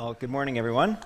Well, good morning, everyone.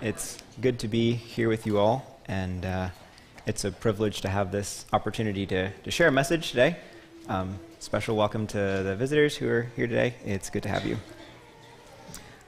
It's good to be here with you all, and uh, it's a privilege to have this opportunity to, to share a message today. Um, special welcome to the visitors who are here today. It's good to have you.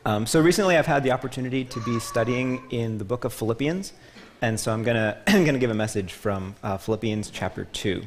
Um, so, recently I've had the opportunity to be studying in the book of Philippians, and so I'm going to give a message from uh, Philippians chapter 2.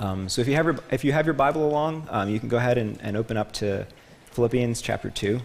Um, so, if you, have your, if you have your Bible along, um, you can go ahead and, and open up to Philippians chapter 2.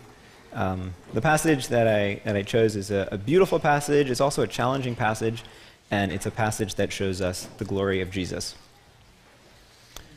Um, the passage that I, that I chose is a, a, beautiful passage. It's also a challenging passage, and it's a passage that shows us the glory of Jesus.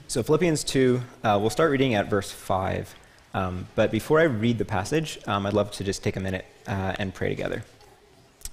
So, Philippians 2, uh, we'll start reading at verse 5. Um, but before I read the passage, um, I'd love to just take a minute uh, and pray together.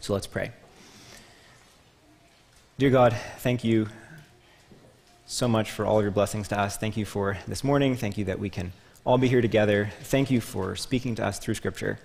So, let's pray. Dear God, thank you so much for all of your blessings to us. Thank you for this morning. Thank you that we can all be here together. Thank you for speaking to us through Scripture.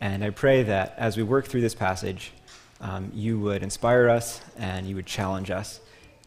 And I pray that as we work through this passage, um, you would inspire us and you would challenge us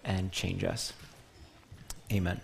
and change us. Amen.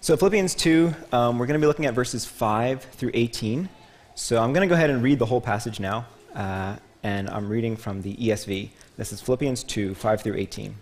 So, Philippians 2, um, we're going to be looking at verses 5 through 18. So, I'm going to go ahead and read the whole passage now. Uh, and I'm reading from the ESV. This is Philippians 2, 5 through 18.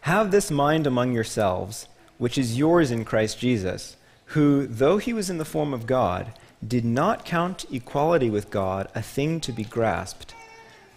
Have this mind among yourselves which is yours in Christ Jesus, who, though he was in the form of God, did not count equality with God a thing to be grasped,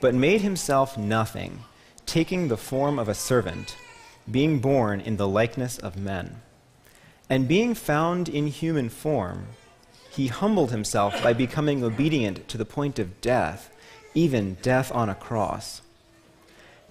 but made himself nothing, taking the form of a servant, being born in the likeness of men. And being found in human form, he humbled himself by becoming obedient to the point of death, even death on a cross.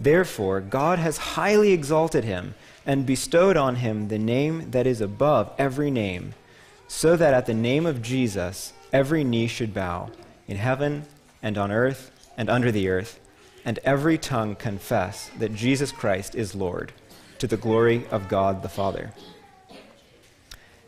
Therefore, God has highly exalted him and bestowed on him the name that is above every name, so that at the name of Jesus every knee should bow, in heaven and on earth and under the earth, and every tongue confess that Jesus Christ is Lord, to the glory of God the Father.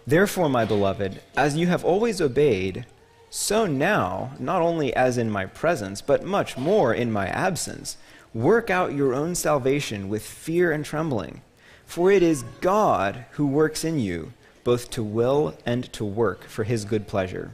Therefore, my beloved, as you have always obeyed, so now, not only as in my presence, but much more in my absence, work out your own salvation with fear and trembling. For it is God who works in you, both to will and to work for his good pleasure.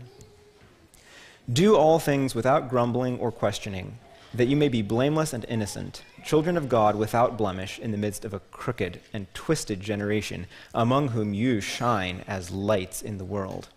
Do all things without grumbling or questioning, that you may be blameless and innocent, children of God without blemish in the midst of a crooked and twisted generation, among whom you shine as lights in the world,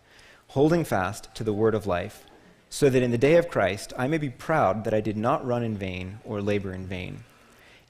holding fast to the word of life, so that in the day of Christ I may be proud that I did not run in vain or labor in vain.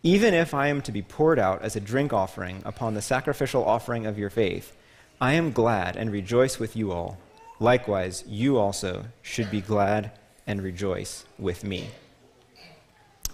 Even if I am to be poured out as a drink offering upon the sacrificial offering of your faith, I am glad and rejoice with you all. Likewise, you also should be glad and rejoice with me.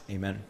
Amen.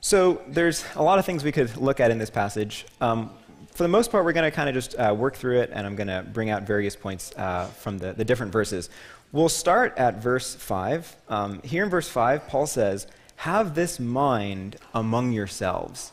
So, there's a lot of things we could look at in this passage. Um, for the most part, we're going to kind of just uh, work through it, and I'm going to bring out various points uh, from the, the different verses. We'll start at verse 5. Um, here in verse 5, Paul says, Have this mind among yourselves.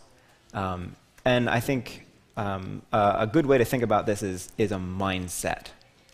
Um, and I think um, a, a good way to think about this is, is a mindset.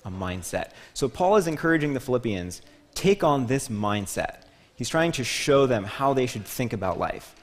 A mindset. So Paul is encouraging the Philippians take on this mindset. He's trying to show them how they should think about life.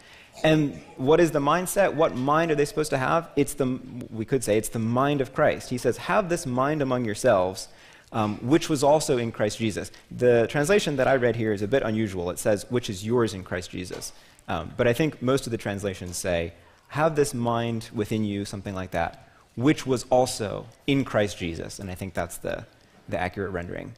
And what is the mindset? What mind are they supposed to have? It's the, we could say, it's the mind of Christ. He says, Have this mind among yourselves, um, which was also in Christ Jesus. The translation that I read here is a bit unusual. It says, which is yours in Christ Jesus. Um, but I think most of the translations say, have this mind within you, something like that, which was also in Christ Jesus. And I think that's the, the accurate rendering.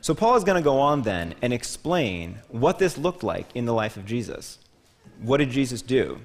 So Paul is going to go on then and explain what this looked like in the life of Jesus. What did Jesus do?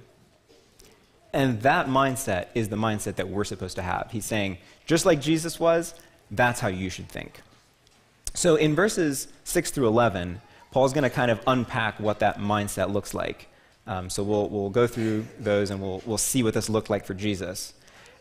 And that mindset is the mindset that we're supposed to have. He's saying, just like Jesus was, that's how you should think. So in verses 6 through 11, Paul's going to kind of unpack what that mindset looks like. Um, so we'll, we'll go through those and we'll, we'll see what this looked like for Jesus.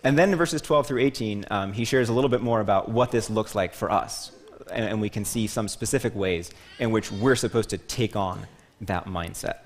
And then in verses 12 through 18, um, he shares a little bit more about what this looks like for us. And, and we can see some specific ways in which we're supposed to take on that mindset.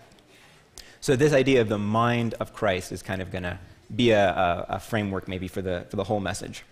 So this idea of the mind of Christ is kind of going to be a, a, a framework maybe for the, for the whole message.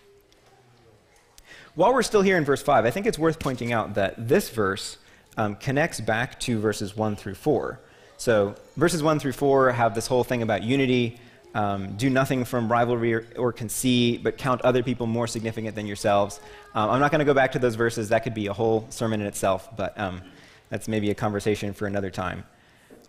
While we're still here in verse 5, I think it's worth pointing out that this verse um, connects back to verses 1 through 4. So, verses 1 through 4 have this whole thing about unity. Um, do nothing from rivalry or, or, conceit, but count other people more significant than yourselves. Um, I'm not going to go back to those verses. That could be a whole sermon in itself, but um, that's maybe a conversation for another time.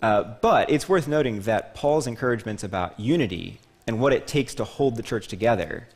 Uh, but it's worth noting that Paul's encouragements about unity and what it takes to hold the church together,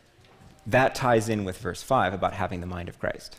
that ties in with verse 5 about having the mind of Christ.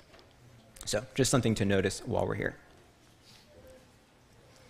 So, just something to notice while we're here.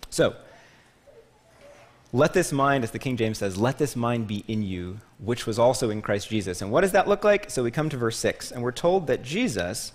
So, let this mind, as the King James says, let this mind be in you, which was also in Christ Jesus. And what does that look like? So we come to verse 6, and we're told that Jesus,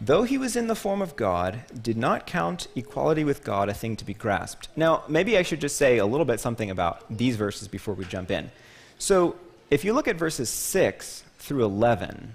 though he was in the form of God, did not count equality with God a thing to be grasped. Now, maybe I should just say a little bit something about these verses before we jump in. So if you look at verses 6 through 11,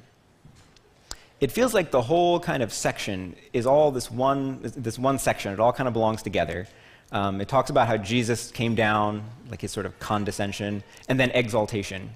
it feels like the whole kind of section is all this one, this one section. It all kind of belongs together. Um, it talks about how Jesus came down, like his sort of condescension, and then exaltation.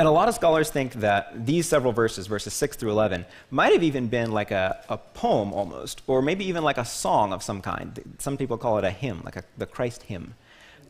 And a lot of scholars think that these several verses, verses 6 through 11, might have even been like a, a poem almost, or maybe even like a song of some kind. Some people call it a hymn, like a, the Christ hymn.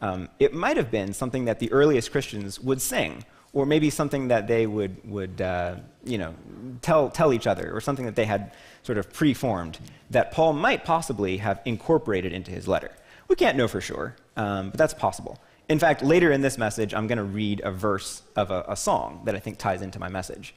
Um, it might have been something that the earliest Christians would sing, or maybe something that they would, would uh, you know, tell, tell each other, or something that they had sort of preformed that Paul might possibly have incorporated into his letter. We can't know for sure, um, but that's possible. In fact, later in this message, I'm going to read a verse of a, a, song that I think ties into my message.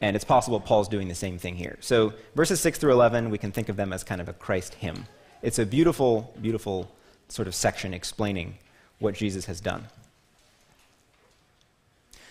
And it's possible Paul's doing the same thing here. So, verses 6 through 11, we can think of them as kind of a Christ hymn. It's a beautiful, beautiful sort of section explaining what Jesus has done.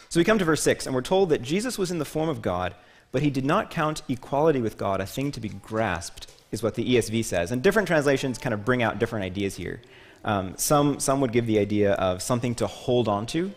So, we come to verse 6, and we're told that Jesus was in the form of God, but he did not count equality with God a thing to be grasped is what the ESV says. And different translations kind of bring out different ideas here. Um, some, some would give the idea of something to hold on to.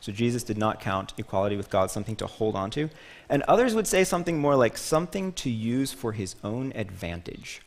So Jesus did not count equality with God something to hold on to. And others would say something more like something to use for his own advantage.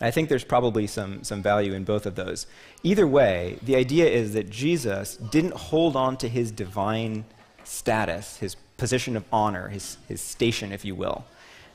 I think there's probably some, some value in both of those. Either way, the idea is that Jesus didn't hold on to his divine status, his position of honor, his, his station, if you will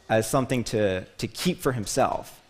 as something to, to keep for himself,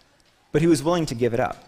but he was willing to give it up.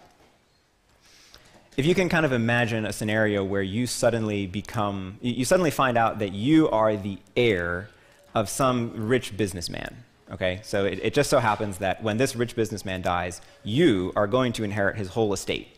If you can kind of imagine a scenario where you suddenly become, you suddenly find out that you are the heir of some rich businessman, okay? So it, it just so happens that when this rich businessman dies, you are going to inherit his whole estate.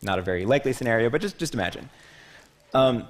Not a very likely scenario, but just, just imagine. Um,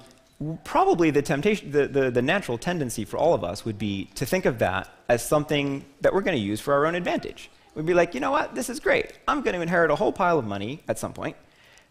probably the temptation, the, the, the, natural tendency for all of us would be to think of that as something that we're going to use for our own advantage. We'd be like, you know what, this is great. I'm going to inherit a whole pile of money at some point. point,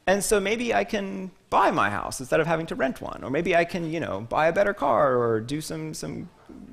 and so maybe I can buy my house instead of having to rent one, or maybe I can, you know, buy a better car or do some, some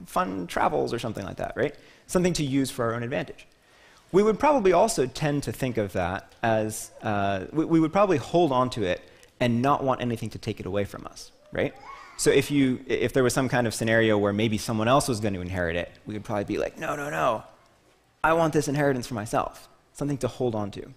fun travels or something like that, right? Something to use for our own advantage. We would probably also tend to think of that as, uh, we, we would probably hold on to it and not want anything to take it away from us right? So if, you, if there was some kind of scenario where maybe someone else was going to inherit it, we would probably be like, no, no, no. I want this inheritance for myself, something to hold on to.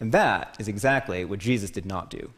And that is exactly what Jesus did not do.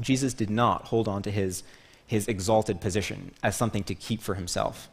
Jesus did not hold on to his, his exalted position as something to keep for himself.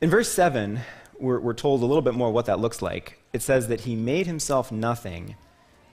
In verse 7, we're, we're told a little bit more what that looks like. It says that he made himself nothing,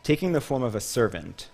taking the form of a servant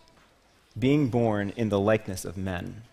being born in the likeness of men.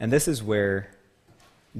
And this is where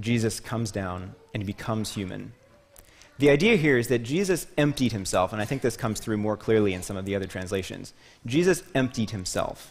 Jesus comes down and becomes human. The idea here is that Jesus emptied himself, and I think this comes through more clearly in some of the other translations. Jesus emptied himself.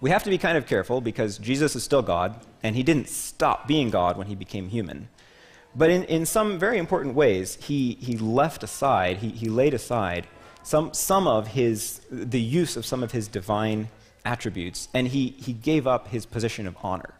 We have to be kind of careful because Jesus is still God, and he didn't stop being God when he became human. But in, in some very important ways, he, he left aside, he, he laid aside some, some of his, the use of some of his divine attributes, and he, he gave up his position of honor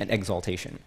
and exaltation.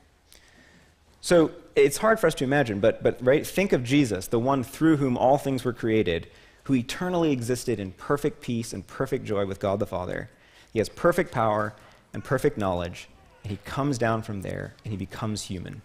So it's hard for us to imagine, but, but right, think of Jesus, the one through whom all things were created, who eternally existed in perfect peace and perfect joy with God the Father. He has perfect power and perfect knowledge, and he comes down from there and he becomes human.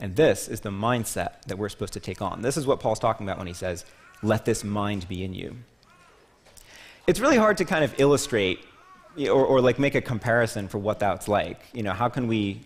And this is the mindset that we're supposed to take on. This is what Paul's talking about when he says, let this mind be in you. It's really hard to kind of illustrate or, or like make a comparison for what that's like. You know, how can we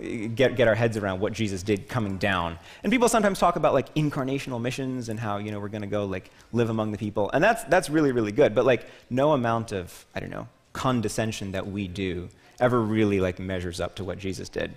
eh, get, get our heads around what Jesus did coming down. And people sometimes talk about like incarnational missions and how, you know, we're going to go like live among the people. And that's, that's really, really good. But like no amount of, I don't know, condescension that we do ever really like measures up to what Jesus did.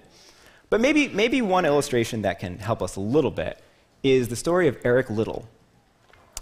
But maybe, maybe one illustration that can help us a little bit is the story of Eric Liddell.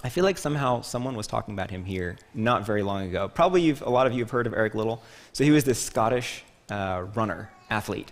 I feel like somehow someone was talking about him here not very long ago. Probably a lot of you have heard of Eric Liddell. So he was this Scottish uh, runner, athlete.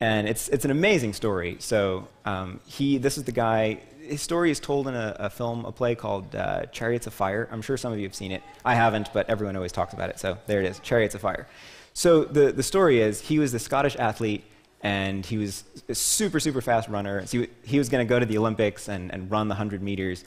And it's, it's an amazing story. So um, he, this is the guy, his story is told in a, a film, a play called uh, Chariots of Fire. I'm sure some of you have seen it. I haven't, but everyone always talks about it. So there it is, Chariots of Fire. So the, the story is he was the Scottish athlete and he was a super, super fast runner. So he, he was going to go to the Olympics and, and run the 100 meters.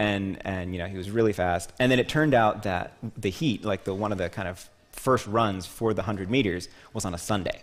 And, and, you know, he was really fast. And then it turned out that the heat, like the, one of the kind of first runs for the 100 meters, was on a Sunday.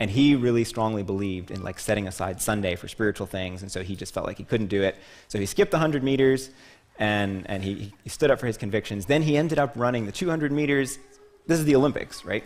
And he really strongly believed in like setting aside Sunday for spiritual things, and so he just felt like he couldn't do it. So he skipped the 100 meters, and, and he, he stood up for his convictions. Then he ended up running the 200 meters. This is the Olympics, right?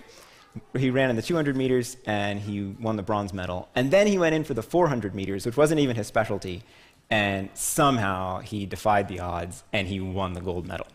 He ran in the 200 meters, and he won the bronze medal. And then he went in for the 400 meters, which wasn't even his specialty, and somehow he defied the odds, and he won the gold medal.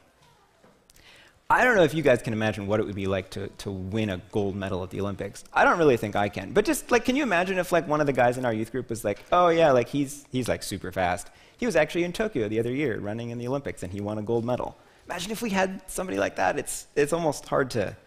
I don't know if you guys can imagine what it would be like to, to win a gold medal at the Olympics. I don't really think I can. But just like, can you imagine if like one of the guys in our youth group was like, oh yeah, like he's, he's like super fast. He was actually in Tokyo the other year running in the Olympics and he won a gold medal. Imagine if we had somebody like that. It's, it's almost hard to,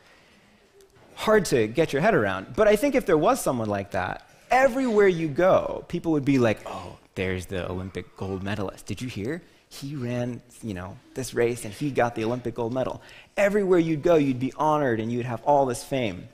hard to get your head around. But I think if there was someone like that, everywhere you go, people would be like, oh, there's the Olympic gold medalist. Did you hear? he ran, you know, this race and he got the Olympic gold medal. Everywhere you'd go, you'd be honored and you'd have all this fame.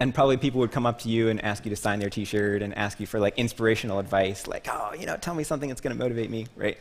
And probably people would come up to you and ask you to sign their t-shirt and ask you for like inspirational advice, like, oh, you know, tell me something that's going to motivate me, right?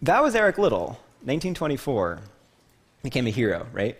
That was Eric Liddell, 1924, became a hero, right?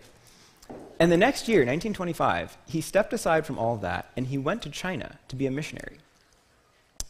And the next year, 1925, he stepped aside from all that and he went to China to be a missionary.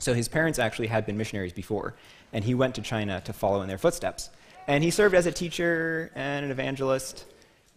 So his parents actually had been missionaries before, and he went to China to follow in their footsteps. And he served as a teacher and an evangelist,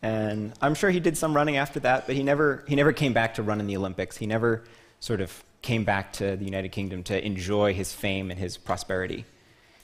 and I'm sure he did some running after that, but he never, he never came back to run in the Olympics. He never sort of came back to the United Kingdom to enjoy his fame and his prosperity.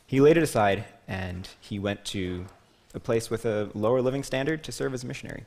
He laid it aside, and he went to a place with a lower living standard to serve as a missionary.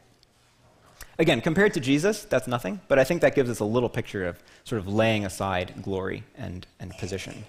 Again, compared to Jesus, that's nothing, but I think that gives us a little picture of sort of laying aside glory and, and position.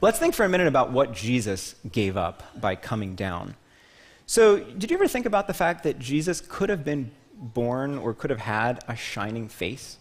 Let's think for a minute about what Jesus gave up by coming down. So, did you ever think about the fact that Jesus could have been born or could have had a shining face?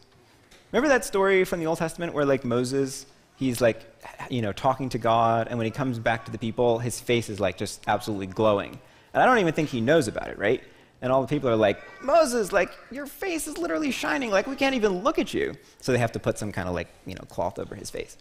Remember that story from the Old Testament where, like, Moses, he's like, you know, talking to God, and when he comes back to the people, his face is like just absolutely glowing. And I don't even think he knows about it, right? And all the people are like, Moses, like, your face is literally shining. Like, we can't even look at you. So they have to put some kind of, like, you know, cloth over his face.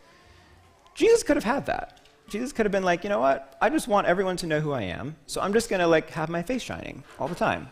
Jesus could have had that. Jesus could have been like, you know what? I just want everyone to know who I am. So I'm just going to, like, have my face shining all the time.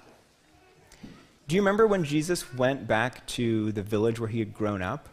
Do you remember when Jesus went back to the village where he had grown up?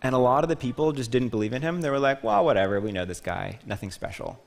And a lot of the people just didn't believe in him. They were like, well, whatever, we know this guy, nothing special.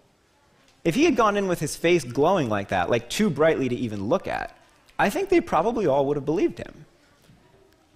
If he had gone in with his face glowing like that, like too brightly to even look at, I think they probably all would have believed him.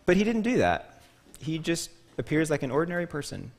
But he didn't do that. He just appears like an ordinary person.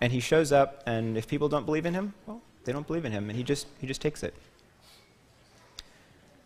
And he shows up, and if people don't believe in him, well, they don't believe in him, and he just, he just takes it.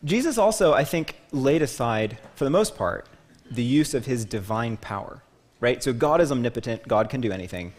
Jesus also, I think, laid aside, for the most part, the use of his divine power, right? So God is omnipotent, God can do anything.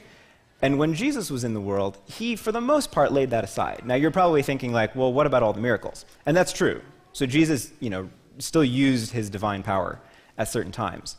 And when Jesus was in the world, he, for the most part, laid that aside. Now, you're probably thinking, like, well, what about all the miracles? And that's true. So Jesus, you know, still used his divine power at certain times.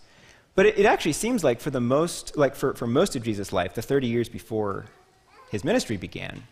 But it, it, actually seems like for the most, like for, for most of Jesus' life, the 30 years before his ministry began,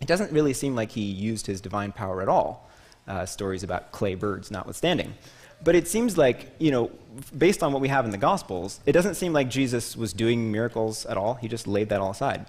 it doesn't really seem like he used his divine power at all. Uh, stories about clay birds notwithstanding. But it seems like, you know, based on what we have in the Gospels, it doesn't seem like Jesus was doing miracles at all. He just laid that all aside.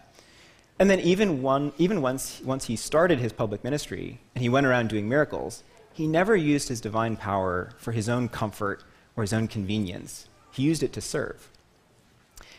And then even, one, even once, once he started his public ministry and he went around doing miracles, he never used his divine power for his own comfort or his own convenience. He used it to serve.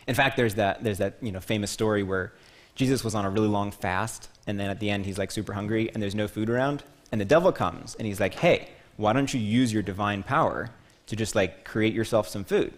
In fact, there's that, there's that you know, famous story where Jesus was on a really long fast, and then at the end he's like super hungry, and there's no food around, and the devil comes, and he's like, hey, why don't you use your divine power to just like create yourself some food?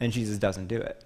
and Jesus doesn't do it.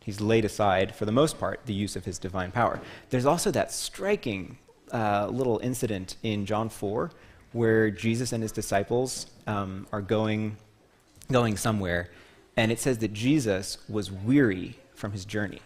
He's laid aside, for the most part, the use of his divine power. There's also that striking uh, little incident in John 4 where Jesus and his disciples um, are going, going somewhere, and it says that Jesus was weary from his journey.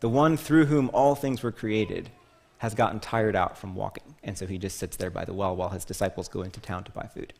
The one through whom all things were created has gotten tired out from walking, and so he just sits there by the well while his disciples go into town to buy food.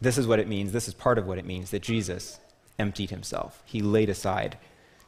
This is what it means, this is part of what it means that Jesus emptied himself. He laid aside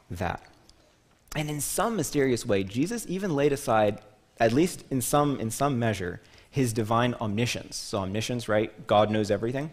that. And in some mysterious way, Jesus even laid aside, at least in some, in some measure, his divine omniscience. So, omniscience, right? God knows everything.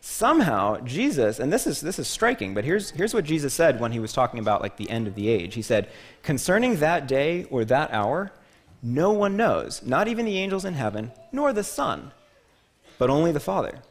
Somehow, Jesus, and this is, this is striking, but here's, here's what Jesus said when he was talking about like the end of the age. He said, Concerning that day or that hour, no one knows, not even the angels in heaven, nor the Son, but only the Father.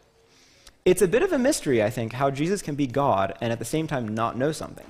It's a bit of a mystery, I think, how Jesus can be God and at the same time not know something.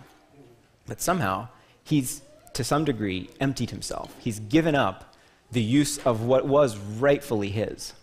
But somehow, he's, to some degree, emptied himself. He's given up the use of what was rightfully his.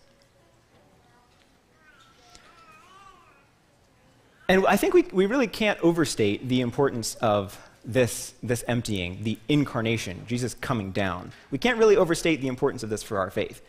And I think we, we really can't overstate the importance of this, this emptying, the incarnation, Jesus coming down. We can't really overstate the importance of this for our faith.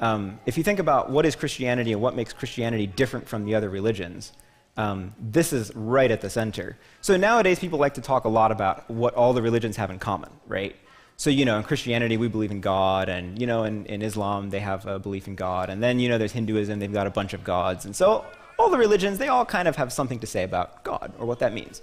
Um, if you think about what is Christianity and what makes Christianity different from the other religions, um, this is right at the center. So nowadays, people like to talk a lot about what all the religions have in common, right? So, you know, in Christianity, we believe in God, and, you know, in, in Islam, they have a belief in God. And then, you know, there's Hinduism, they've got a bunch of gods. And so all the religions, they all kind of have something to say about God or what that means.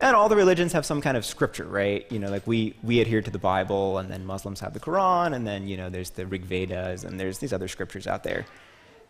And all the religions have some kind of scripture, right? You know, like we, we adhere to the Bible, and then Muslims have the Quran, and then, you know, there's the Rig Vedas, and there's these other scriptures out there.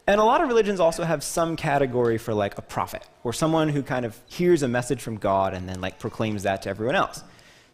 And a lot of religions also have some category for like a prophet, or someone who kind of hears a message from God and then like proclaims that to everyone else.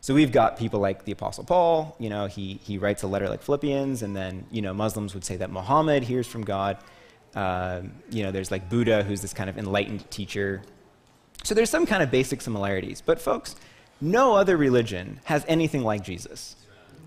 So we've got people like the Apostle Paul, you know, he, he writes a letter like Philippians, and then, you know, Muslims would say that Muhammad hears from God. Uh, you know, there's like Buddha, who's this kind of enlightened teacher. So there's some kind of basic similarities. But folks, no other religion has anything like Jesus.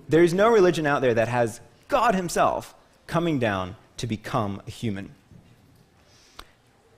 There's no religion out there that has God himself coming down to become a human.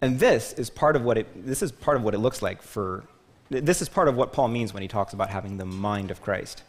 And this is part of what it, this is part of what it looks like for, this is part of what Paul means when he talks about having the mind of Christ.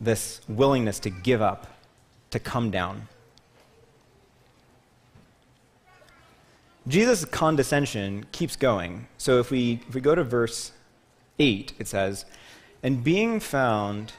This willingness to give up, to come down. Jesus' condescension keeps going. So if we, if we go to verse 8, it says, And being found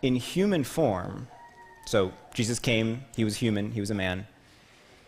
in human form, so Jesus came, he was human, he was a man.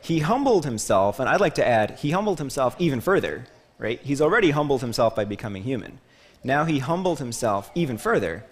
He humbled himself, and I'd like to add, he humbled himself even further, right? He's already humbled himself by becoming human. Now he humbled himself even further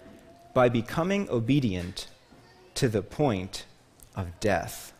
by becoming obedient to the point of death.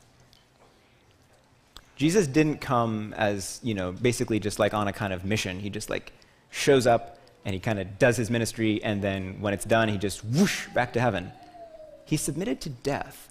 Jesus didn't come as, you know, basically just like on a kind of mission. He just like shows up and he kind of does his ministry, and then when it's done, he just whoosh back to heaven. He submitted to death.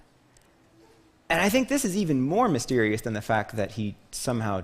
And I think this is even more mysterious than the fact that he somehow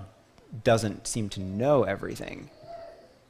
doesn't seem to know everything.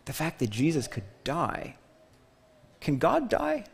The fact that Jesus could die. Can God die?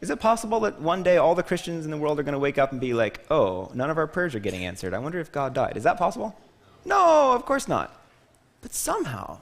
Is it possible that one day all the Christians in the world are going to wake up and be like, oh, none of our prayers are getting answered. I wonder if God died. Is that possible? No, of course not. But somehow,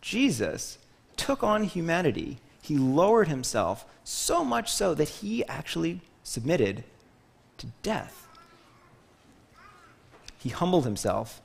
Jesus took on humanity. He lowered himself so much so that he actually submitted to death. He humbled himself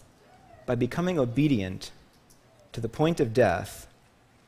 by becoming obedient to the point of death.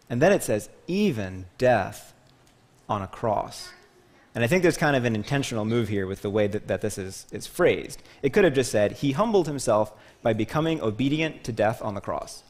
And then it says, even death on a cross. And I think there's kind of an intentional move here with the way that, that this is, is phrased. It could have just said, He humbled himself by becoming obedient to death on the cross.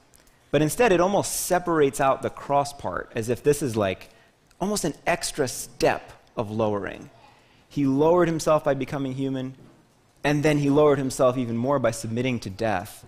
But instead, it almost separates out the cross part as if this is like almost an extra step of lowering. He lowered himself by becoming human, and then he lowered himself even more by submitting to death.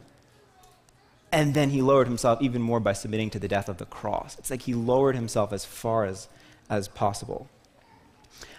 And then he lowered himself even more by submitting to the death of the cross. It's like he lowered himself as far as, as possible.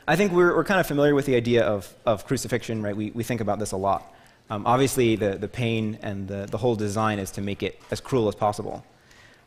I think we're, we're kind of familiar with the idea of, of crucifixion, right? We, we think about this a lot. Um, obviously, the, the pain and the, the whole design is to make it as cruel as possible.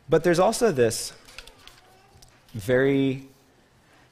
But there's also this very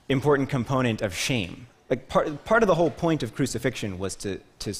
important component of shame. Like part, part of the whole point of crucifixion was to, to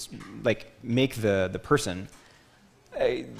like make the, the person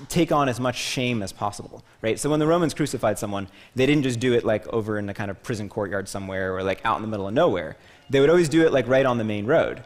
take on as much shame as possible, right? So when the Romans crucified someone, they didn't just do it like over in a kind of prison courtyard somewhere or like out in the middle of nowhere. They would always do it like right on the main road,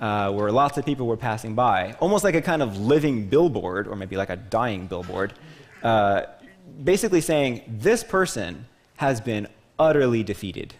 uh, where lots of people were passing by, almost like a kind of living billboard, or maybe like a dying billboard, uh, basically saying this person has been utterly defeated.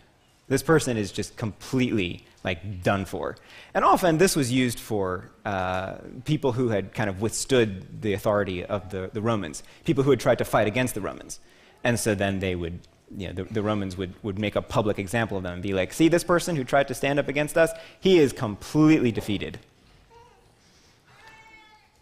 This person is just completely like done for. And often this was used for uh, people who had kind of withstood the authority of the, the Romans, people who had tried to fight against the Romans. And so then they would, you know, the, the Romans would, would make a public example of them and be like, see this person who tried to stand up against us? He is completely defeated.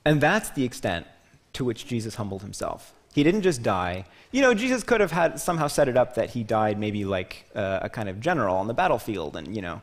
And that's the extent to which Jesus humbled himself. He didn't just die. You know, Jesus could have had somehow set it up that he died maybe like uh, a kind of general on the battlefield and, you know,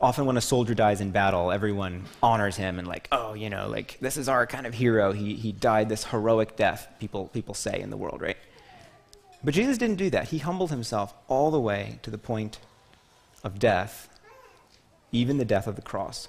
often when a soldier dies in battle, everyone honors him and like, oh, you know, like this is our kind of hero. He, he died this heroic death, people, people say in the world, right? But Jesus didn't do that. He humbled himself all the way to the point of death, even the death of the cross.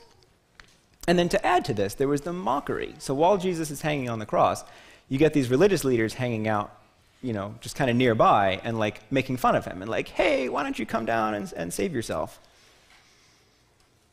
And then to add to this, there was the mockery. So while Jesus is hanging on the cross, you get these religious leaders hanging out, you know, just kind of nearby and like making fun of him and like, hey, why don't you come down and, and save yourself?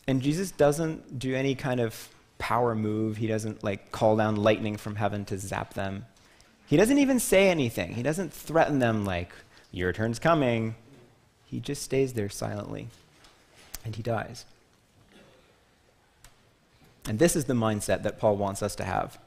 And Jesus doesn't do any kind of power move. He doesn't like call down lightning from heaven to zap them. He doesn't even say anything. He doesn't threaten them like, your turn's coming. He just stays there silently and he dies. And this is the mindset that Paul wants us to have.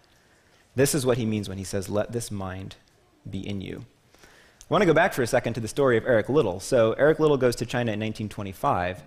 This is what he means when he says, let this mind be in you. I want to go back for a second to the story of Eric Liddell. So, Eric Liddell goes to China in 1925,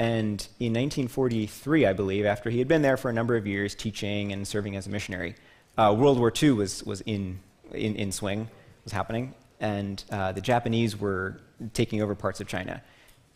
and in 1943, I believe, after he had been there for a number of years teaching and serving as a missionary, uh, World War II was, was in, in, in swing, was happening, and uh, the Japanese were taking over parts of China.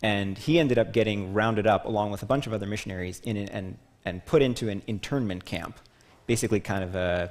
And he ended up getting rounded up along with a bunch of other missionaries in an, and, and put into an internment camp, basically kind of a,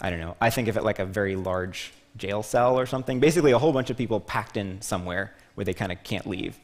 I don't know, I think of it like a very large jail cell or something. Basically, a whole bunch of people packed in somewhere where they kind of can't leave.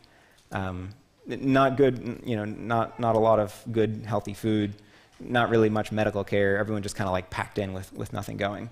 Um, not good, you know, not, not a lot of good, healthy food, not really much medical care. Everyone just kind of like packed in with, with nothing going.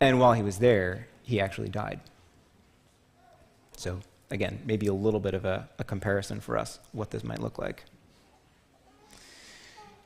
And while he was there, he actually died. So, again, maybe a little bit of a, a comparison for us, what this might look like.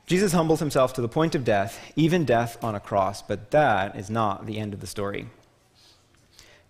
Jesus humbles himself to the point of death, even death on a cross, but that is not the end of the story.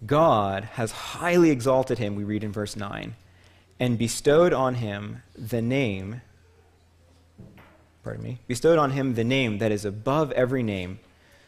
God has highly exalted him, we read in verse 9 and bestowed on him the name, pardon me, bestowed on him the name that is above every name,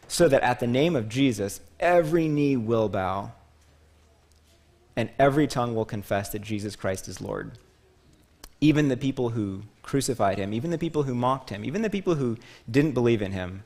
so that at the name of Jesus every knee will bow and every tongue will confess that Jesus Christ is Lord. Even the people who crucified him, even the people who mocked him, even the people who didn't believe in him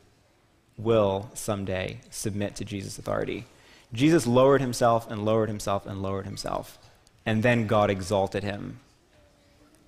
will someday submit to Jesus' authority. Jesus lowered himself and lowered himself and lowered himself and then God exalted him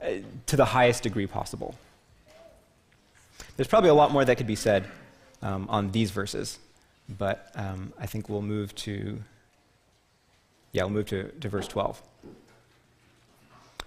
uh, to the highest degree possible. There's probably a lot more that could be said um, on these verses, but um, I think we'll move to, yeah, we'll move to, to verse 12.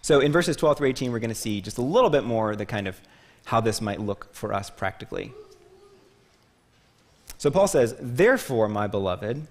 So in verses 12 through 18, we're going to see just a little bit more the kind of how this might look for us practically. So Paul says, Therefore, my beloved,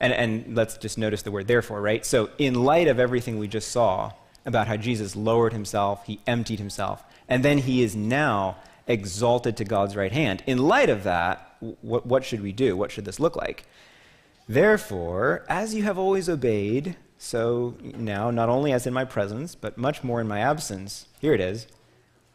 and, and let's just notice the word therefore, right? So, in light of everything we just saw about how Jesus lowered himself, he emptied himself, and then he is now exalted to God's right hand. In light of that, what, what should we do? What should this look like? Therefore, as you have always obeyed, so now, not only as in my presence, but much more in my absence, here it is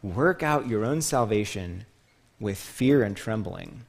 work out your own salvation with fear and trembling.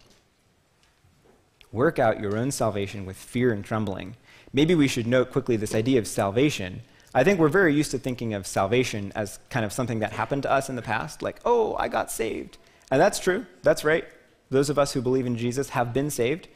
Work out your own salvation with fear and trembling. Maybe we should note quickly this idea of salvation. I think we're very used to thinking of salvation as kind of something that happened to us in the past, like, oh, I got saved. And that's true. That's right. Those of us who believe in Jesus have been saved.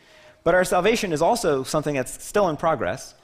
But our salvation is also something that's still in progress.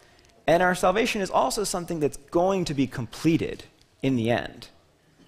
And our salvation is also something that's going to be completed in the end.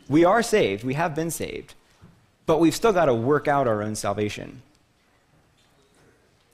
We are saved, we have been saved, but we've still got to work out our own salvation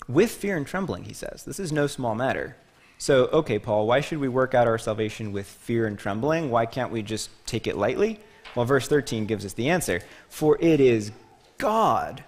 with fear and trembling, he says. This is no small matter. So, okay, Paul, why should we work out our salvation with fear and trembling? Why can't we just take it lightly? Well, verse 13 gives us the answer. For it is God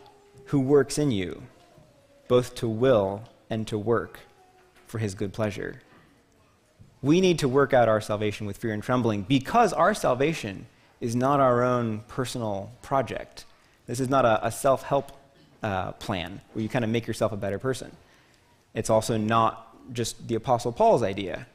who works in you, both to will and to work for his good pleasure. We need to work out our salvation with fear and trembling because our salvation is not our own personal project. This is not a, a self help uh, plan where you kind of make yourself a better person. It's also not just the Apostle Paul's idea.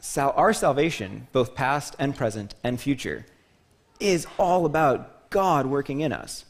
Sal- our salvation, both past and present and future, is all about God working in us.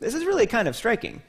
This is really kind of striking.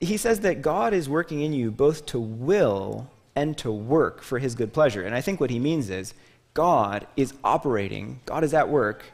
He says that God is working in you both to will and to work for his good pleasure. And I think what he means is God is operating, God is at work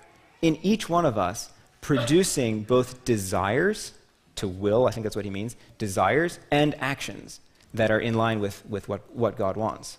in each one of us, producing both desires to will, I think that's what he means, desires and actions that are in line with, with what, what God wants.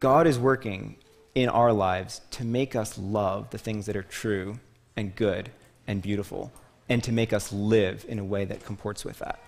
God is working in our lives to make us love the things that are true and good and beautiful, and to make us live in a way that comports with that.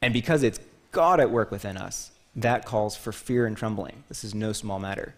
And because it's God at work within us, that calls for fear and trembling. This is no small matter.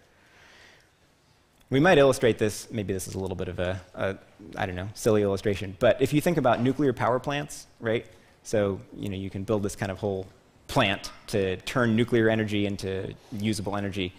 We might illustrate this, maybe this is a little bit of a, a I don't know, silly illustration, but if you think about nuclear power plants, right? So, you know, you can build this kind of whole plant to turn nuclear energy into usable energy.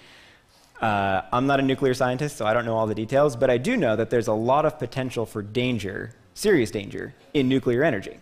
Uh, I'm not a nuclear scientist, so I don't know all the details, but I do know that there's a lot of potential for danger, serious danger, in nuclear energy.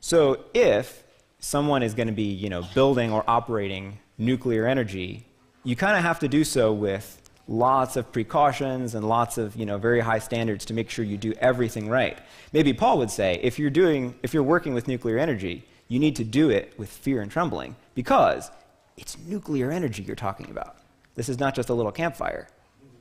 So if someone is going to be, you know, building or operating nuclear energy, you kind of have to do so with lots of precautions and lots of, you know, very high standards to make sure you do everything right. Maybe Paul would say, if you're doing, if you're working with nuclear energy, you need to do it with fear and trembling because it's nuclear energy you're talking about. This is not just a little campfire.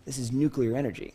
This is nuclear energy.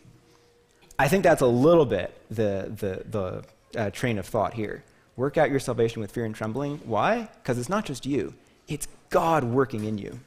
I think that's a little bit the, the, the uh, train of thought here. Work out your salvation with fear and trembling. Why? Because it's not just you, it's God working in you.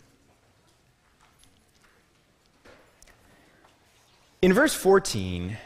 In verse 14,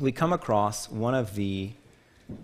we come across one of the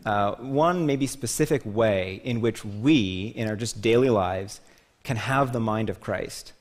uh, one maybe specific way in which we, in our just daily lives, can have the mind of Christ.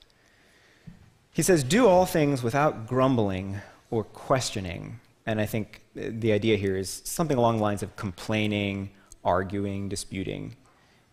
He says, Do all things without grumbling or questioning. And I think the idea here is something along the lines of complaining, arguing, disputing.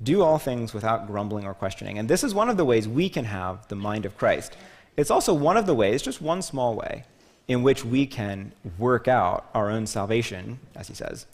Do all things without grumbling or questioning. And this is one of the ways we can have the mind of Christ. It's also one of the ways, just one small way, in which we can work out our own salvation, as he says,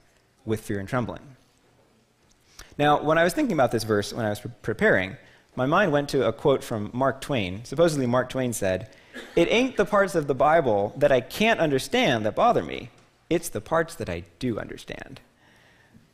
with fear and trembling. Now, when I was thinking about this verse, when I was pre- preparing, my mind went to a quote from Mark Twain. Supposedly, Mark Twain said, it ain't the parts of the Bible that I can't understand that bother me. It's the parts that I do understand.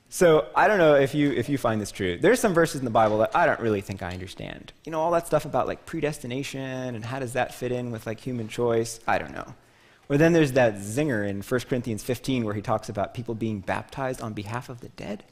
So I don't know if you, if you find this true. There's some verses in the Bible that I don't really think I understand. You know, all that stuff about like predestination and how does that fit in with like human choice? I don't know. Or then there's that zinger in 1 Corinthians 15 where he talks about people being baptized on behalf of the dead.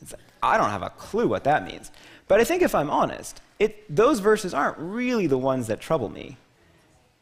Like, I don't have a clue what that means. But I think if I'm honest, it, those verses aren't really the ones that trouble me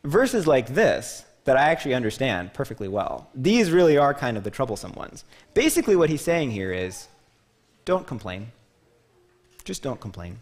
verses like this that I actually understand perfectly well, these really are kind of the troublesome ones. Basically, what he's saying here is don't complain. Just don't complain.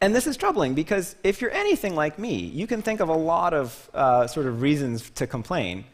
And this is troubling because if you're anything like me, you can think of a lot of uh, sort of reasons to complain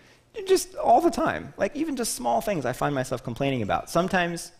just all the time. Like even just small things I find myself complaining about. Sometimes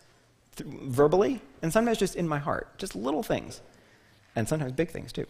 verbally, and sometimes just in my heart. Just little things. And sometimes big things too.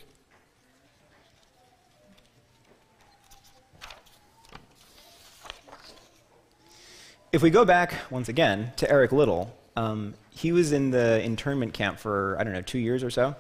If we go back once again to Eric Liddell, um, he was in the internment camp for, I don't know, two years or so.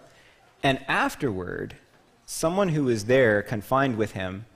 And afterward, someone who was there confined with him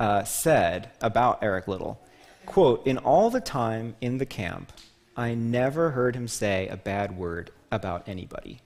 uh, said about Eric Liddell, quote, in all the time in the camp, I never heard him say a bad word about anybody.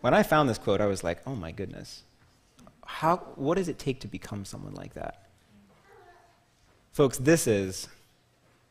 When I found this quote, I was like, oh my goodness. How, what does it take to become someone like that? Folks, this is,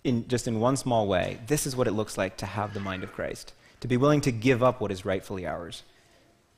in, just in one small way, this is what it looks like to have the mind of Christ, to be willing to give up what is rightfully ours,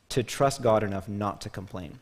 to trust God enough not to complain.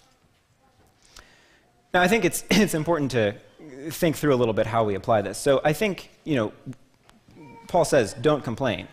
Now, I think it's, it's important to think through a little bit how we apply this. So I think, you know, Paul says, don't complain.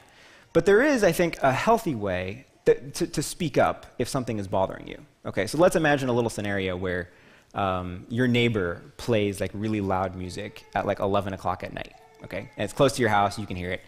But there is, I think, a healthy way that, to, to speak up if something is bothering you. Okay, so let's imagine a little scenario where um, your neighbor plays like really loud music at like 11 o'clock at night, okay? And it's close to your house, you can hear it.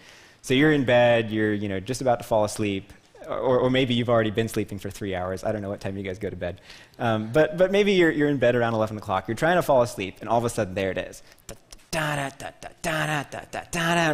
So you're in bed, you're, you know, just about to fall asleep, or, or maybe you've already been sleeping for three hours. I don't know what time you guys go to bed. Um, but, but maybe you're, you're in bed around 11 o'clock, you're trying to fall asleep, and all of a sudden, there it is.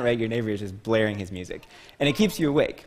Right? Your neighbor is just blaring his music. And it keeps you awake.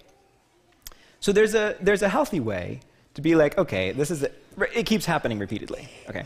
So there's a, there's a healthy way to be like, okay, this is, a, it keeps happening repeatedly, okay?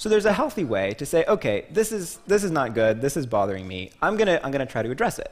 So there's a healthy way to say, okay, this is, this is not good, this is bothering me, I'm gonna, I'm gonna try to address it.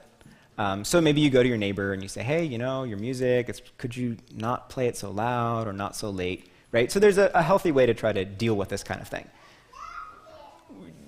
Um, so maybe you go to your neighbor and you say, hey, you know, your music, could you not play it so loud or not so late, right? So there's a, a healthy way to try to deal with this kind of thing.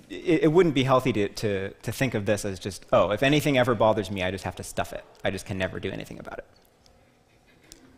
It, it wouldn't be healthy to, to, to think of this as just, oh, if anything ever bothers me, I just have to stuff it. I just can never do anything about it.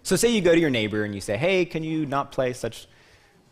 So say you go to your neighbor and you say, hey, can you not play such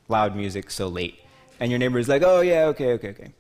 loud music so late? And your neighbor is like, oh, yeah, okay, okay, okay.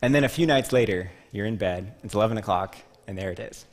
And then a few nights later, you're in bed, it's 11 o'clock, and there it is.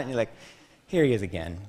And you're like, here he is again.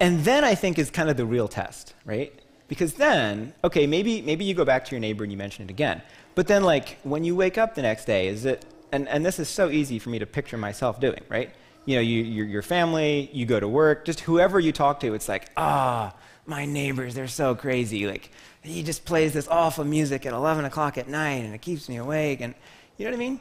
And then I think is kind of the real test, right? Because then, okay, maybe, maybe you go back to your neighbor and you mention it again. But then, like, when you wake up the next day, is it, and, and this is so easy for me to picture myself doing, right? You know, you, your, your family, you go to work, just whoever you talk to, it's like, ah, oh, my neighbors, they're so crazy. Like, he just plays this awful music at 11 o'clock at night and it keeps me awake. And you know what I mean?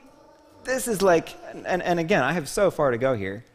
This is like, and, and again, I have so far to go here.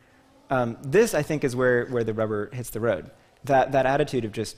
Um, this, I think, is where, where the rubber hits the road. That, that attitude of just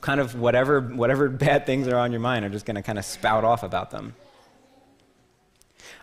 kind of whatever, whatever bad things are on your mind are just going to kind of spout off about them.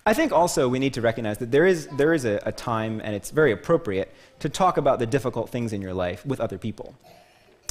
I think also we need to recognize that there is, there is a, a time, and it's very appropriate, to talk about the difficult things in your life with other people.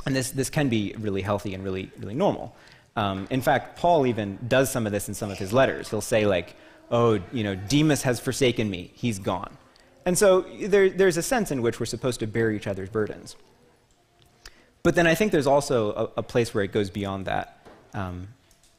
And this, this can be really healthy and really, really normal. Um, in fact, Paul even does some of this in some of his letters. He'll say, like, oh, you know, Demas has forsaken me, he's gone. And so there, there's a sense in which we're supposed to bear each other's burdens. But then I think there's also a, a place where it goes beyond that. Um,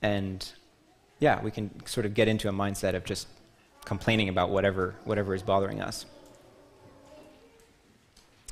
and yeah, we can sort of get into a mindset of just complaining about whatever, whatever is bothering us.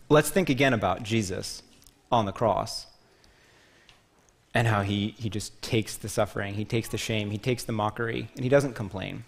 Let's think again about Jesus on the cross and how he, he just takes the suffering, he takes the shame, he takes the mockery, and he doesn't complain.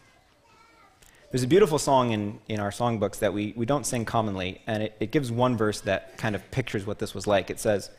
There's a beautiful song in, in our songbooks that we, we don't sing commonly, and it, it gives one verse that kind of pictures what this was like. It says,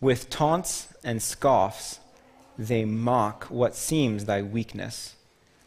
With taunts and scoffs, they mock what seems thy weakness,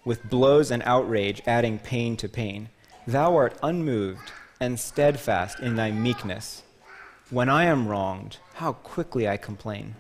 with blows and outrage adding pain to pain. Thou art unmoved and steadfast in thy meekness when I am wronged, how quickly I complain.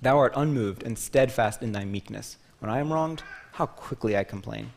Thou art unmoved and steadfast in thy meekness. When I am wronged, how quickly I complain.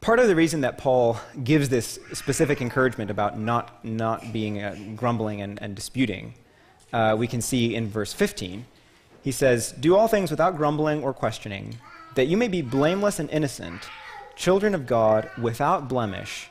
Part of the reason that Paul gives this specific encouragement about not, not being uh, grumbling and, and disputing, uh, we can see in verse 15. He says, Do all things without grumbling or questioning, that you may be blameless and innocent children of God without blemish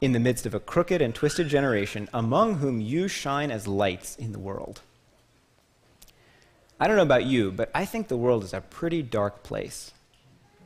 in the midst of a crooked and twisted generation, among whom you shine as lights in the world. I don't know about you, but I think the world is a pretty dark place.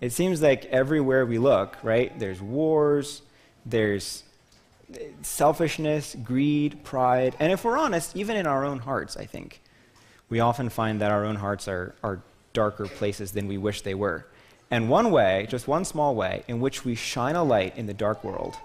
It seems like everywhere we look, right, there's wars, there's selfishness, greed, pride, and if we're honest, even in our own hearts, I think, we often find that our own hearts are, are darker places than we wish they were. And one way, just one small way, in which we shine a light in the dark world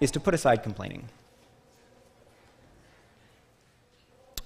is to put aside complaining.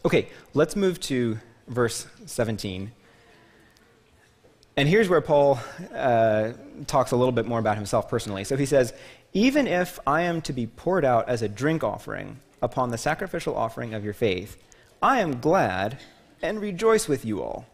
Okay, let's move to verse 17. And here's where Paul uh, talks a little bit more about himself personally. So he says, Even if I am to be poured out as a drink offering upon the sacrificial offering of your faith, I am glad and rejoice with you all.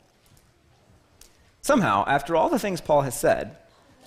Somehow, after all the things Paul has said,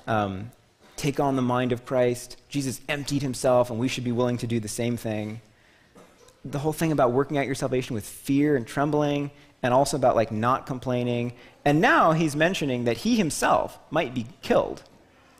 um, take on the mind of Christ, Jesus emptied himself, and we should be willing to do the same thing. The whole thing about working out your salvation with fear and trembling, and also about like not complaining. And now he's mentioning that he himself might be killed.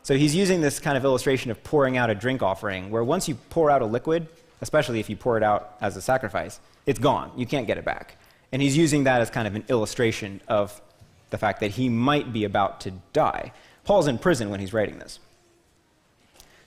So he's using this kind of illustration of pouring out a drink offering, where once you pour out a liquid, especially if you pour it out as a sacrifice, it's gone. You can't get it back. And he's using that as kind of an illustration of the fact that he might be about to die. Paul's in prison when he's writing this.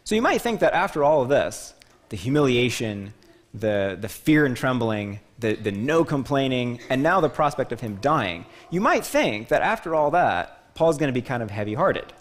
So you might think that after all of this, the humiliation, the, the fear and trembling, the, the no complaining, and now the prospect of him dying, you might think that after all that, Paul's going to be kind of heavy hearted.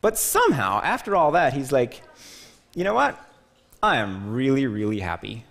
But somehow, after all that, he's like, you know what? I am really, really happy.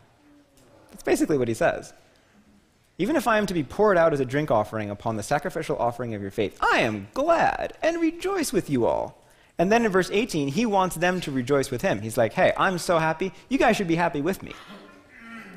That's basically what he says. Even if I am to be poured out as a drink offering upon the sacrificial offering of your faith, I am glad and rejoice with you all. And then in verse 18, he wants them to rejoice with him. He's like, hey, I'm so happy. You guys should be happy with me.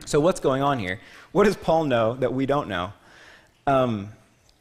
So, what's going on here? What does Paul know that we don't know? Um,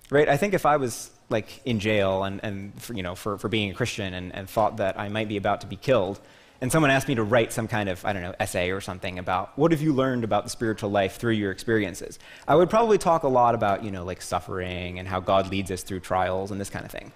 right? I think if I was like in jail and, and for, you know, for, for being a Christian and, and thought that I might be about to be killed, and someone asked me to write some kind of, I don't know, essay or something about what have you learned about the spiritual life through your experiences, I would probably talk a lot about, you know, like suffering and how God leads us through trials and this kind of thing.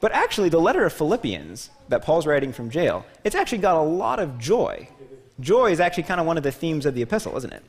But actually, the letter of Philippians that Paul's writing from jail, it's actually got a lot of joy. Joy is actually kind of one of the themes of the epistle, isn't it?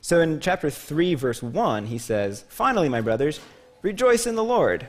So in chapter 3, verse 1, he says, Finally, my brothers, rejoice in the Lord.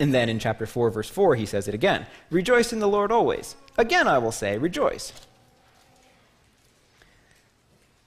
And then in chapter 4, verse 4, he says it again Rejoice in the Lord always. Again, I will say, rejoice.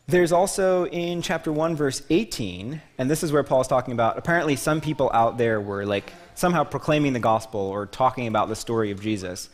There's also in chapter 1, verse 18, and this is where Paul's talking about apparently some people out there were like somehow proclaiming the gospel or talking about the story of Jesus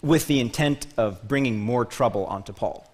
with the intent of bringing more trouble onto Paul.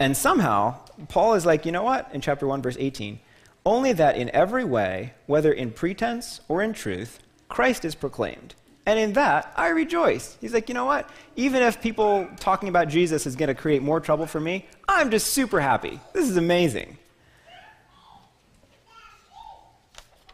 And somehow, Paul is like, you know what? In chapter 1, verse 18, only that in every way, whether in pretense or in truth, Christ is proclaimed. And in that, I rejoice. He's like, you know what? Even if people talking about Jesus is going to create more trouble for me, I'm just super happy. This is amazing.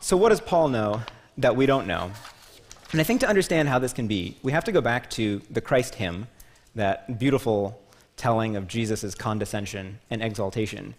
So, what does Paul know that we don't know? And I think to understand how this can be, we have to go back to the Christ hymn, that beautiful telling of Jesus' condescension and exaltation.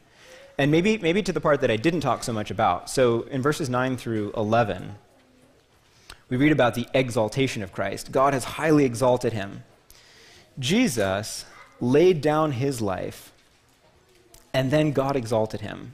And maybe, maybe to the part that I didn't talk so much about. So in verses 9 through 11, we read about the exaltation of Christ. God has highly exalted him. Jesus laid down his life, and then God exalted him.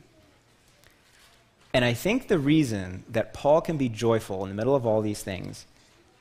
And I think the reason that Paul can be joyful in the middle of all these things,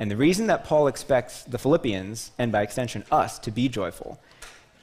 and the reason that Paul expects the Philippians, and by extension us, to be joyful,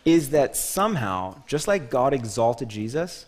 is that somehow, just like God exalted Jesus,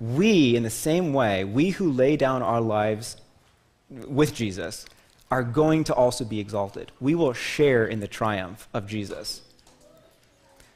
we, in the same way, we who lay down our lives with Jesus, are going to also be exalted. We will share in the triumph of Jesus.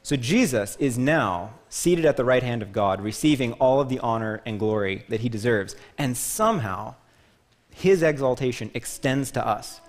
So Jesus is now seated at the right hand of God, receiving all of the honor and glory that he deserves. And somehow, his exaltation extends to us.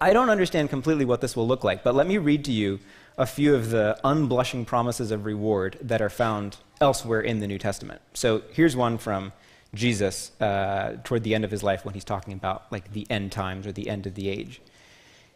I don't understand completely what this will look like, but let me read to you a few of the unblushing promises of reward that are found elsewhere in the New Testament. So here's one from Jesus uh, toward the end of his life when he's talking about like the end times or the end of the age.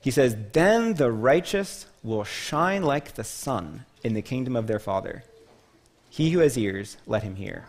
He says, Then the righteous will shine like the sun in the kingdom of their Father. He who has ears, let him hear.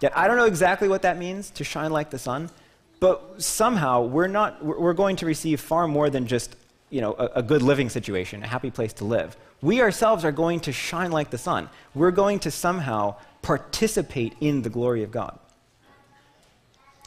Yet I don't know exactly what that means to shine like the sun, but somehow we're not we're going to receive far more than just you know, a, a, good living situation, a happy place to live. We ourselves are going to shine like the sun. We're going to somehow participate in the glory of God.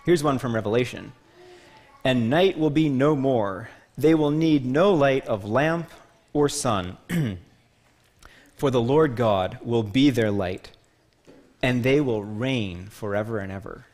Here's one from Revelation. And night will be no more. They will need no light of lamp or sun. For the Lord God will be their light, and they will reign forever and ever.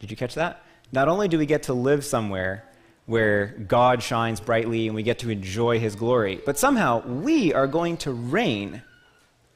Did you catch that? Not only do we get to live somewhere where God shines brightly and we get to enjoy his glory. But somehow we are going to reign.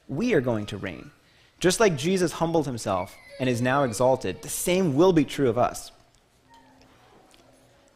We are going to reign. Just like Jesus humbled himself and is now exalted, the same will be true of us.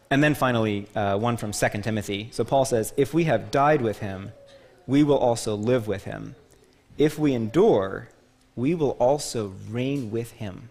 And then finally, uh, one from 2 Timothy. So Paul says, If we have died with him, we will also live with him. If we endure, we will also reign with him.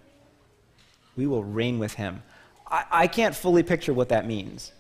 We will reign with him. I, I can't fully picture what that means.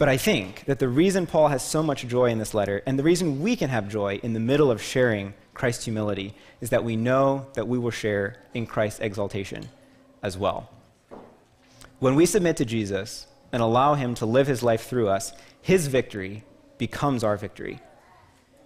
But I think that the reason Paul has so much joy in this letter, and the reason we can have joy in the middle of sharing Christ's humility, is that we know that we will share in Christ's exaltation as well. When we submit to Jesus and allow him to live his life through us, his victory becomes our victory.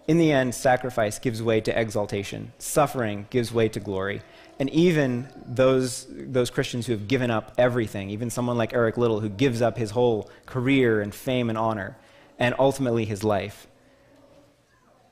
In the end, sacrifice gives way to exaltation, suffering gives way to glory, and even those, those Christians who have given up everything, even someone like Eric Liddell, who gives up his whole career and fame and honor, and ultimately his life,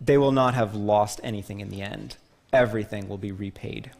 they will not have lost anything in the end. everything will be repaid.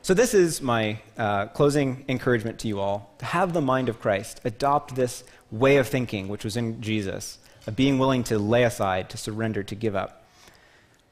So, this is my uh, closing encouragement to you all to have the mind of Christ. Adopt this way of thinking, which was in Jesus, of being willing to lay aside, to surrender, to give up.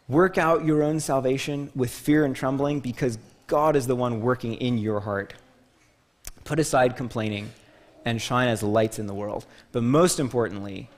Work out your own salvation with fear and trembling because God is the one working in your heart. Put aside complaining and shine as lights in the world. But most importantly,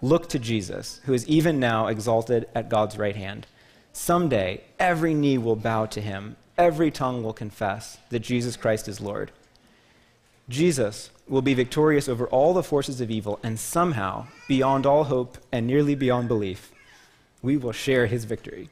look to Jesus, who is even now exalted at God's right hand. Someday, every knee will bow to him, every tongue will confess that Jesus Christ is Lord. Jesus will be victorious over all the forces of evil, and somehow, beyond all hope and nearly beyond belief, we will share his victory.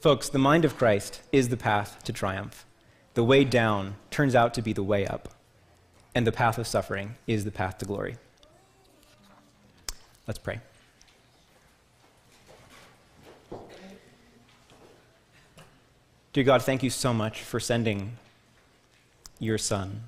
Folks, the mind of Christ is the path to triumph. The way down turns out to be the way up, and the path of suffering is the path to glory. Let's pray. Dear God, thank you so much for sending your Son.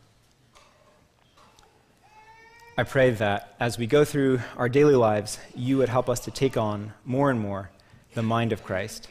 I pray that as we go through our daily lives, you would help us to take on more and more the mind of Christ.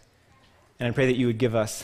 And I pray that you would give us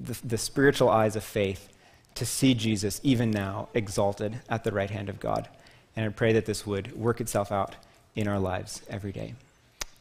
the, the spiritual eyes of faith to see Jesus even now exalted at the right hand of God. And I pray that this would work itself out in our lives every day.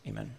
Amen.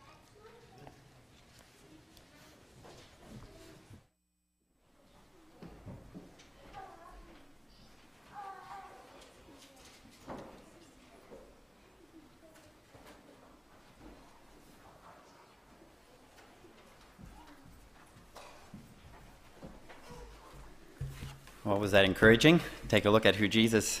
Well, was that encouraging? Take a look at who Jesus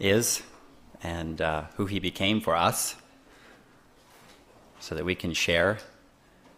is and uh, who he became for us so that we can share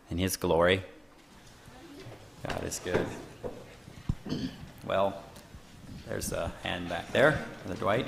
in his glory. God is good. Well, there's a hand back there, Brother Dwight.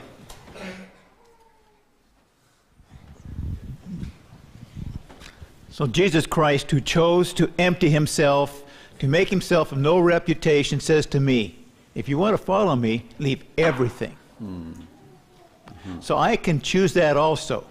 So, Jesus Christ, who chose to empty himself, to make himself of no reputation, says to me, if you want to follow me, leave everything. Mm-hmm. So I can choose that also.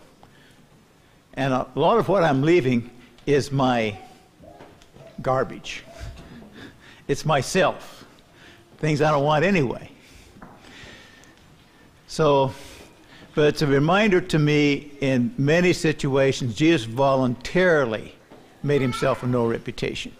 And a lot of what I'm leaving is my garbage. It's myself, things I don't want anyway. So, but it's a reminder to me in many situations, Jesus voluntarily made himself of no reputation.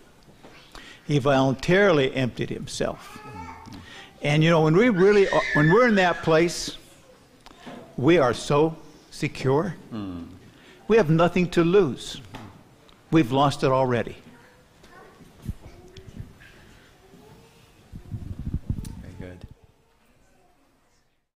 He voluntarily emptied himself. And you know, when we really, when we're in that place, we are so secure. Mm. We have nothing to lose. We've lost it already.